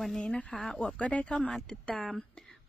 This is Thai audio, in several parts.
วันนี้นะคะอวบก็ได้เข้ามาติดตาม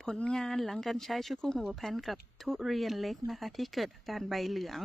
ผลงานหลังการใช้ชุกุหัวแพนกับทุเรียนเล็กนะคะ ที่เกิดอาการใบเหลือง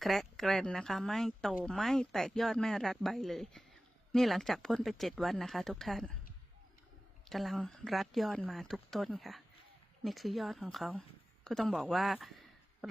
แคระแกรนนะคะ ไม่โตไม่แตกยอดไม่รัดใบเลย นี่หลังจากพ่นไปเจ็ดวันนะคะ ทุกท่านกำลังรัดยอดมาทุกต้นค่ะ นี่คือยอดของเขา ก็ต้องบอกว่า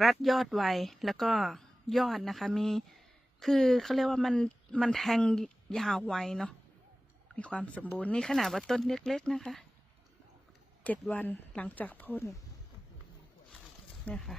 รัดยอดไวแล้วก็ยอดนะคะมี คือเขาเรียกว่ามันมันแทงยาวไวเนาะ มีความสมบูรณ์นี่ขนาดว่าต้นเล็กๆนะคะเจ็ดวันหลังจากพ่นเนี่ยค่ะ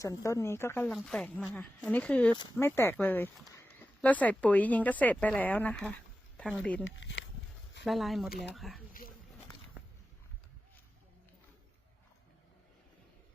ส่วนต้นนี้ก็กำลังแตกมา อันนี้คือไม่แตกเลย เราใส่ปุ๋ยยิงเกษตรไปแล้วนะคะ ทางดินละลายหมดแล้วค่ะ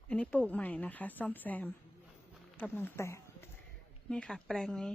อันนี้ปลูกใหม่นะคะ ซ่อมแซมกำลังแตก นี่ค่ะ แปลงนี้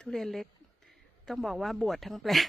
ทุเรียนเล็ก ต้องบอกว่าบวชทั้งแปลง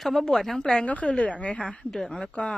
คำว่าบวชทั้งแปลงก็คือเหลืองไงคะเหลืองแล้วก็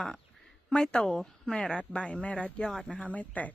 ไม่โตไม่รัดใบ ไม่รัดยอดนะคะ ไม่แตก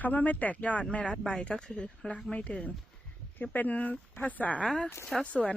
คำว่าไม่แตกยอดไม่รัดใบก็คือรากไม่เดิน คือเป็นภาษาชาวสวน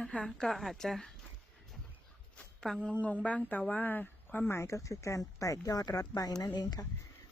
นะคะ ก็อาจจะฟังงงๆบ้างแต่ว่าความหมายก็คือการแตกยอดรัดใบนั่นเองค่ะ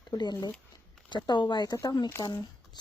ทุเรียนเล็กจะโตไวก็ต้องมีการ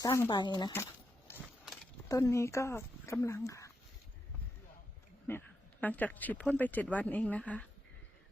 สร้างใบนะคะ ต้นนี้ก็กำลังค่ะ หลังจากฉีดพ่นไปเจ็ดวันเองนะคะ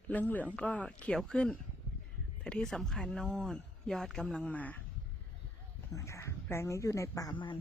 เหลืองๆก็เขียวขึ้น แต่ที่สำคัญโน่นยอดกำลังมานะคะแปลงนี้อยู่ในป่ามัน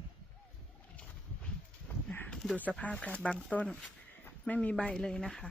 นะดูสภาพค่ะบางต้นไม่มีใบเลยนะคะ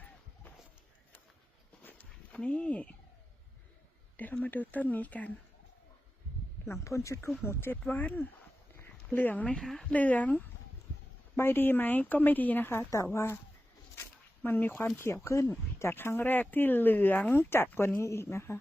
นี่ เดี๋ยวเรามาดูต้นนี้กัน หลังพ่นชุดคู่หูเจ็ดวัน เหลืองไหมคะ เหลือง ใบดีไหมก็ไม่ดีนะคะ แต่ว่า มันมีความเขียวขึ้นจากครั้งแรกที่เหลืองจัดกว่านี้อีกนะคะ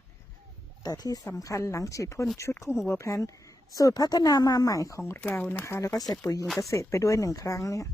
แต่ที่สำคัญหลังฉีดพ่นชุดคู่หูเวอร์แพนสูตรพัฒนามาใหม่ของเรานะคะ แล้วก็ใส่ปุ๋ยยิงเกษตรไปด้วยหนึ่งครั้งเนี่ย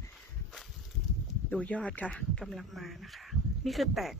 ดูยอดค่ะกำลังมานะคะ นี่คือแตก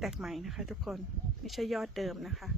แตกใหม่นะคะ ทุกคนไม่ใช่ยอดเดิมนะคะ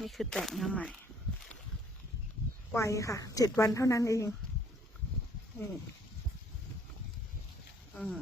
นี่คือแตกมาใหม่ไวค่ะเจ็ดวันเท่านั้นเองนี่อืม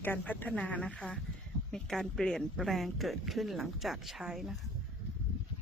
มีการพัฒนานะคะ มีการเปลี่ยนแปลงเกิดขึ้นหลังจากใช้นะคะ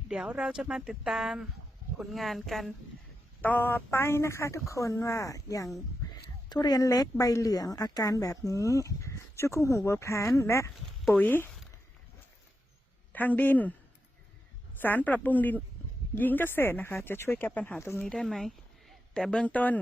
เดี๋ยวเราจะมาติดตามผลงานกันต่อไปนะคะ ทุกคนว่าอย่างทุเรียนเล็กใบเหลืองอาการแบบนี้ชุกุหูเวอร์แพลนและปุ๋ย ทางดิน สารปรับปรุงดินยิงเกษตรนะคะ จะช่วยแก้ปัญหาตรงนี้ได้ไหม แต่เบื้องต้น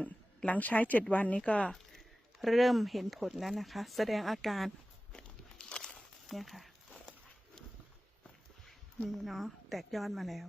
หลังใช้เจ็ดวันนี้ก็ เริ่มเห็นผลแล้วนะคะ แสดงอาการเนี่ยค่ะนี่เนาะแตกยอดมาแล้ว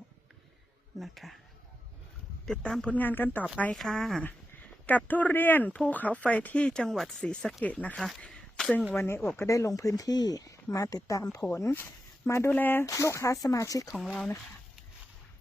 นะคะ ติดตามผลงานกันต่อไปค่ะ กับทุเรียนภูเขาไฟที่จังหวัดศรีสะเกดนะคะ ซึ่งวันนี้อบก็ได้ลงพื้นที่มาติดตามผล มาดูแลลูกค้าสมาชิกของเรานะคะ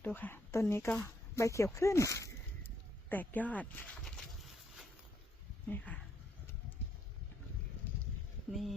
ดูค่ะต้นนี้ก็ใบเขียวขึ้น แตกยอดนี่ค่ะ นี่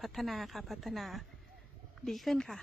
พัฒนาค่ะพัฒนาดีขึ้นค่ะ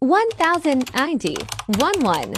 1090 one one